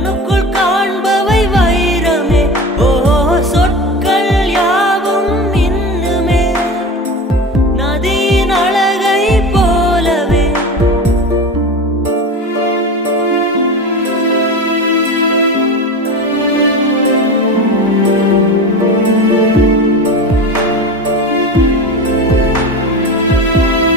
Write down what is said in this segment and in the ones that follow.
கண்ணுக்குள்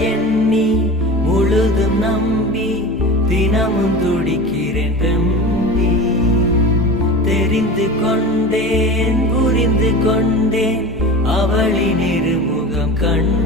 எண்ணி முழுதும் நம்பி தினமும் துடிக்கிறேன் தம்பி. தெரிந்து கொண்டேன் புரிந்து கொண்டேன் அவளின் இருமுகம் கண்